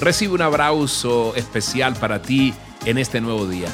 Recibe un abrazo especial para ti en este nuevo día.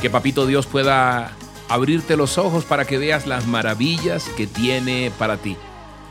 Que Papito Dios pueda abrirte los ojos para que veas las maravillas que tiene para ti.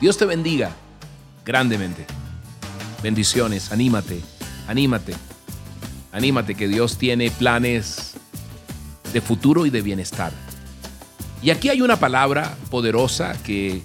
Dios te bendiga grandemente. Bendiciones, anímate, anímate, anímate que Dios tiene planes de futuro y de bienestar. Y aquí hay una palabra poderosa que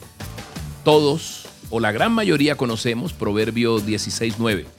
todos o la gran mayoría conocemos, Proverbio 16.9.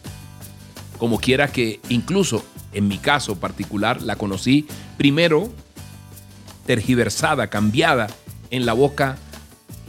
Como quiera que incluso en mi caso particular la conocí primero tergiversada, cambiada en la boca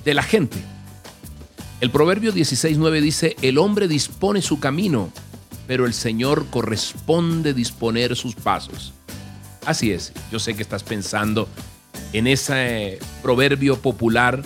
de la gente. El Proverbio 16.9 dice, el hombre dispone su camino, pero el Señor corresponde disponer sus pasos. Así es, yo sé que estás pensando en ese proverbio popular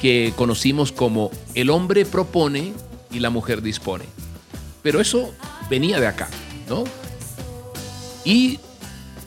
que conocimos como el hombre propone y la mujer dispone. Pero eso venía de acá, ¿no? Y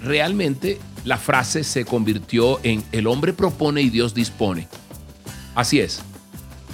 realmente la frase se convirtió en el hombre propone y Dios dispone. Así es.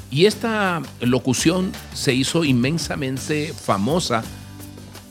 Y esta locución se hizo inmensamente famosa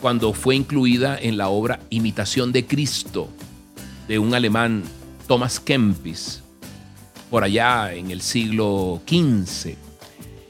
cuando fue incluida en la obra Imitación de Cristo de un alemán Thomas Kempis, por allá en el siglo XV.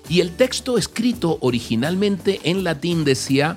Y el texto escrito originalmente en latín decía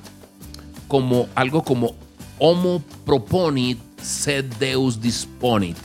como algo como Homo proponit sed Deus disponit.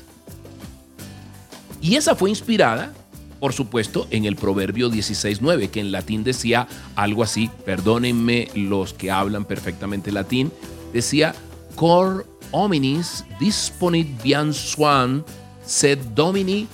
Y esa fue inspirada, por supuesto, en el Proverbio 16.9, que en latín decía algo así, perdónenme los que hablan perfectamente latín, decía, cor hominis disponit bian swan, sed domini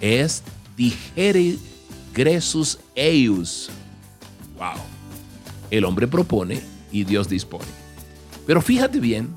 est digere gresus eius. Wow. El hombre propone y Dios dispone. Pero fíjate bien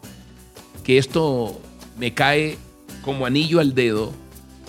que esto me cae como anillo al dedo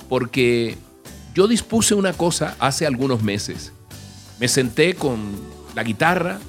porque yo dispuse una cosa hace algunos meses. Me senté con la guitarra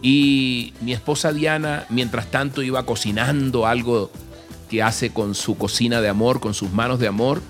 y mi esposa Diana, mientras tanto, iba cocinando algo que hace con su cocina de amor, con sus manos de amor.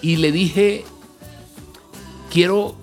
Y le dije, quiero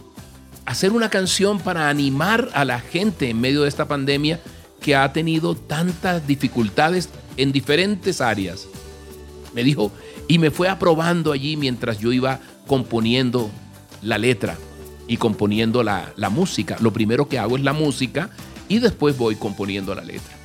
hacer una canción para animar a la gente en medio de esta pandemia que ha tenido tantas dificultades en diferentes áreas. Me dijo, y me fue aprobando allí mientras yo iba componiendo la letra y componiendo la, la, música. Lo primero que hago es la música y después voy componiendo la letra.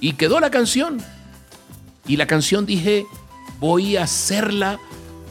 Y quedó la canción. Y la canción dije, voy a hacerla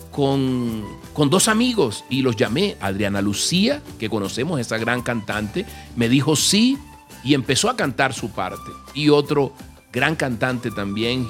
con, con dos amigos y los llamé. Adriana Lucía, que conocemos, esa gran cantante, me dijo sí y empezó a cantar su parte. Y otro gran cantante también,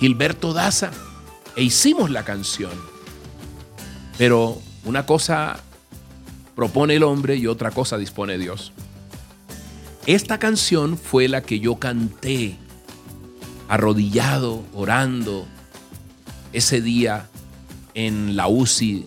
Gilberto Daza, e hicimos la canción. Pero una cosa propone el hombre y otra cosa dispone Dios. Esta canción fue la que yo canté arrodillado, orando, ese día en la UCI,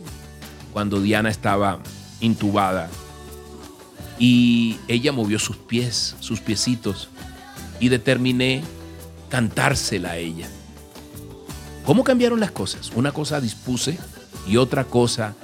cuando Diana estaba intubada y ella movió sus pies, sus piecitos, y determiné cantársela a ella. ¿Cómo cambiaron las cosas? Una cosa dispuse y otra cosa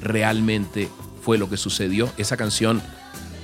realmente fue lo que sucedió. Esa canción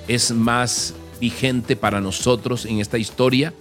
es más vigente para nosotros en esta historia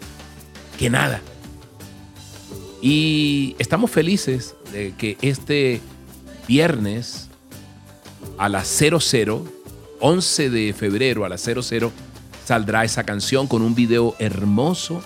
que nada. Y estamos felices de que este viernes a las 00 11 de febrero a las 00 saldrá esa canción con un video hermoso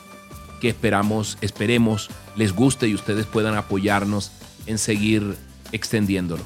que esperamos, esperemos les guste y ustedes puedan apoyarnos en seguir extendiéndolo.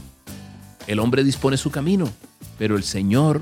El hombre dispone su camino, pero el Señor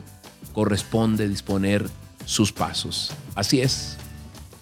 corresponde disponer sus pasos. Así es,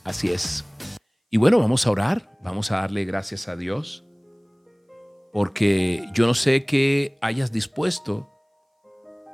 así es. Y bueno, vamos a orar, vamos a darle gracias a Dios, porque yo no sé qué hayas dispuesto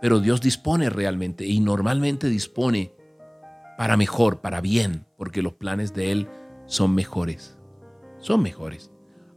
pero Dios dispone realmente y normalmente dispone para mejor, para bien, porque los planes de Él son mejores. Son mejores.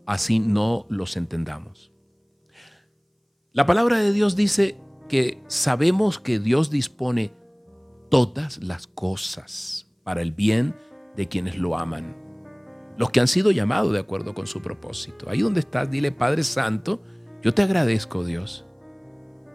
Así no los entendamos. La palabra de Dios dice que sabemos que Dios dispone todas las cosas para el bien de quienes lo aman, los que han sido llamados de acuerdo con su propósito. Ahí donde estás, dile, Padre Santo, yo te agradezco, Dios,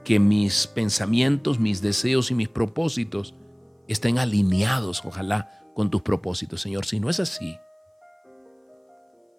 que mis pensamientos, mis deseos y mis propósitos estén alineados, ojalá, con tus propósitos, Señor. Si no es así,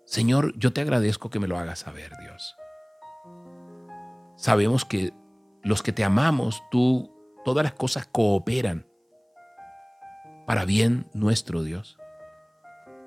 Señor, yo te agradezco que me lo hagas saber, Dios. Sabemos que los que te amamos, tú, todas las cosas cooperan para bien nuestro Dios.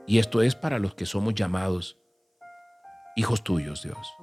Y esto es para los que somos llamados hijos tuyos, Dios.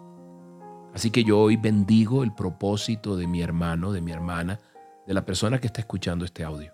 Así que yo hoy bendigo el propósito de mi hermano, de mi hermana, de la persona que está escuchando este audio.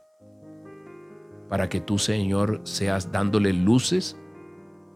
Para que tú, Señor, seas dándole luces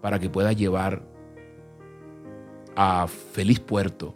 para que pueda llevar a feliz puerto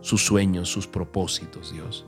sus sueños, sus propósitos, Dios.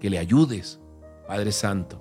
Que le ayudes, Padre Santo,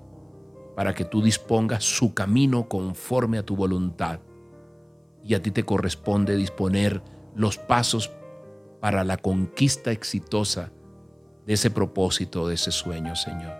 para que tú dispongas su camino conforme a tu voluntad. Y a ti te corresponde disponer los pasos para la conquista exitosa de ese propósito, de ese sueño, Señor.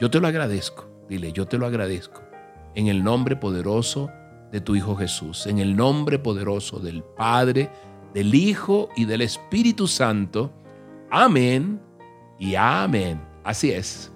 Yo te lo agradezco, dile, yo te lo agradezco, en el nombre poderoso de tu Hijo Jesús, en el nombre poderoso del Padre, del Hijo y del Espíritu Santo. Amén y amén. Así es.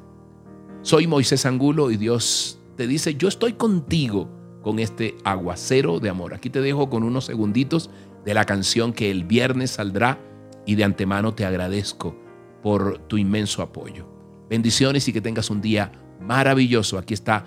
Soy Moisés Angulo y Dios te dice, yo estoy contigo con este aguacero de amor. Aquí te dejo con unos segunditos de la canción que el viernes saldrá y de antemano te agradezco por tu inmenso apoyo. Bendiciones y que tengas un día maravilloso. Aquí está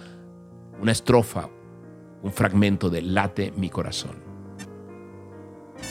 una estrofa, un fragmento de Late mi corazón.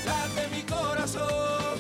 Late mi corazón,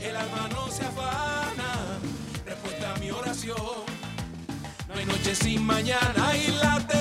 el alma no se afana, respuesta a mi oración. No hay noche sin mañana y late,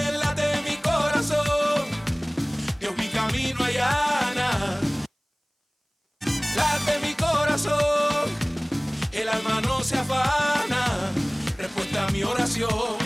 el alma no se afana, respuesta a mi oración.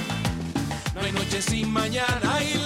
No hay noche sin mañana y